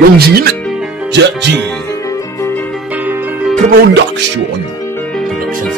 Youngjin, Jet. Production. Production.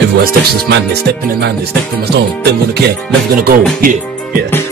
Everywhere steps is madness, stepping in madness, stepping my stone, never gonna care, never gonna go, yeah.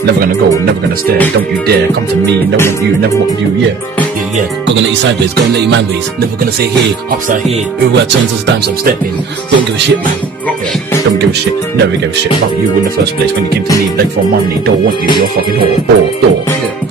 Never gonna go, never gonna stare. Don't you dare come to me. Never want you, never want you. Yeah, Yeah, yeah, go gonna you sideways, go gonna you man ways, never gonna say here, upside here, everywhere turns as a dime, so I'm stepping, don't give a shit man. yeah. Don't give a shit. Never give a shit about you in the first place. When you came to me, beg for money. Don't want you. You're fucking whore. Whore. Door. Yeah.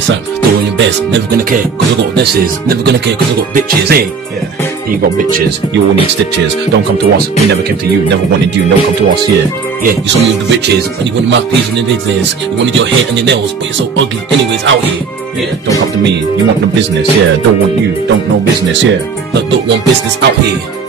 Your sack, door in your best, never gonna care, cause I got messes, never gonna care, cause I got bitches, hey. Yeah. You got bitches. You all need stitches. Don't come to us. We never came to you. Never wanted you. Don't come to us. Yeah. Yeah, you saw me with the bitches, and you wanted my piece and the business, you wanted your hair and your nails, but you're so ugly anyways out here. Yeah. Don't come to me. You want no business. Yeah. Don't want you. Don't know business. Yeah. Don't want business out here.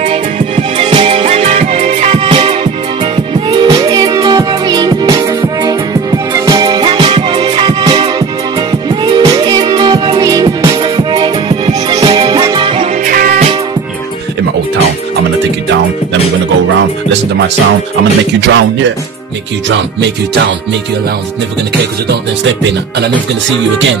We're gonna go round. Listen to my sound. I'm gonna make you drown. Yeah. Make you drown, make you down, make you a lounge. Never gonna care cause you don't then step in, and I'm never gonna see you again.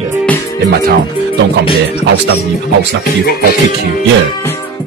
Yeah. In my town. Don't come here. I'll stab you. I'll slap you. I'll kick you. Yeah.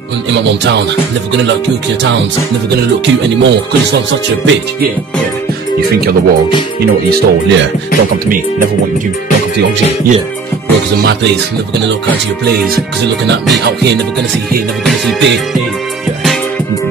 In my hometown, never gonna look cute in your towns, never gonna look cute anymore, cause you're such a bitch, yeah. Yeah. You think you're the world. You know what you stole. Yeah. Don't come to me. Never want you. Don't come to the OG. Yeah. Workers in my place, never gonna look out to your place, cause you're looking at me out here, never gonna see here, never gonna see there.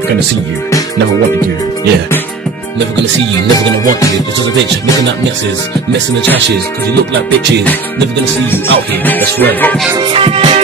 Gonna see you. Never wanted you. Yeah. Never gonna see you, never gonna want you. You're just a bitch, looking at messes, messing the trashes, cause you look like bitches. Never gonna see you out here, that's right.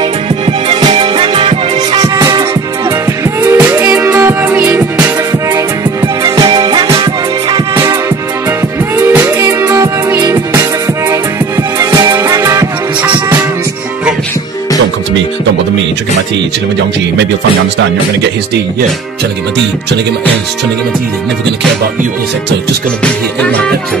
To me. Don't bother me. Drinking my tea. Chilling with Young G. Maybe you'll finally understand. You're not gonna get his D. Yeah. Trying to get my D, trying to get my N's, trying to get my T's. Never gonna care about you or your sector, just gonna be here in my vector.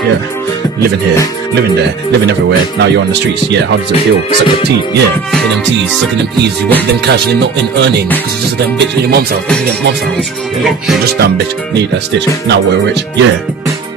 Yeah. Living here. Living there. Living everywhere. Now you're on the streets. Yeah. How does it feel? Suck the tea. Yeah. Getting them T's, sucking them E's. You want them cash, you're not in earning, cause you're just a damn bitch in your mom's house, living at mom's house. yeah. You're just dumb bitch. Need a stitch. Now we're rich. Yeah.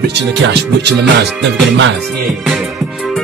Rich in the cash, rich in the mass, never gonna mass. Yeah.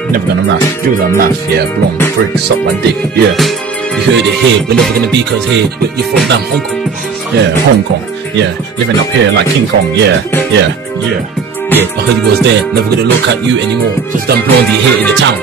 Never gonna math. Do the math. Yeah. Blonde. Prick. Suck my dick. Yeah. You heard it here, we're never gonna be cause here, where you from damn Hong Kong. Yeah. Hong Kong. Yeah. Living up here like King Kong. Yeah. Yeah. Yeah. Yeah, I heard you was there, never gonna look at you anymore, just damn blondie here in the town.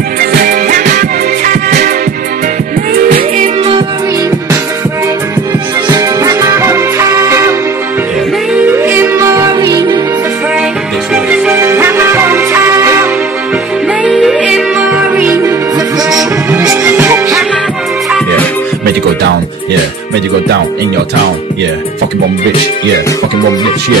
Made you go down. Yeah, made you go down in your town. Yeah, fucking bomb bitch. Yeah, fucking bomb bitch. Yeah,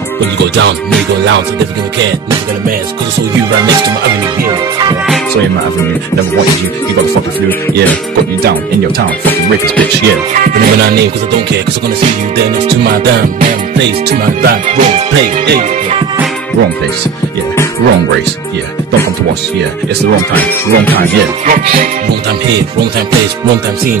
When you go down, me go lounge, never gonna care, never gonna mess, cause I saw you right next to my avenue here. yeah. So in my avenue, never wanted you. You got the fucking flu. Yeah, got you down in your town. Fucking rapist bitch. Yeah, Remember my name, cause I don't care, cause I'm gonna see you there next to my damn, damn place, to my damn wrong place, hey. wrong place. Yeah, wrong race. Yeah, don't come to us. Yeah, it's the wrong time. Wrong time. Yeah, Wrong time here, wrong time place, wrong time scene,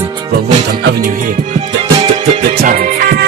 wrong, wrong time avenue here, the, the, the, the, town.